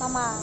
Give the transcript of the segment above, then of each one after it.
Mama.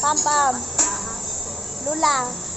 Pam Pam. Lula.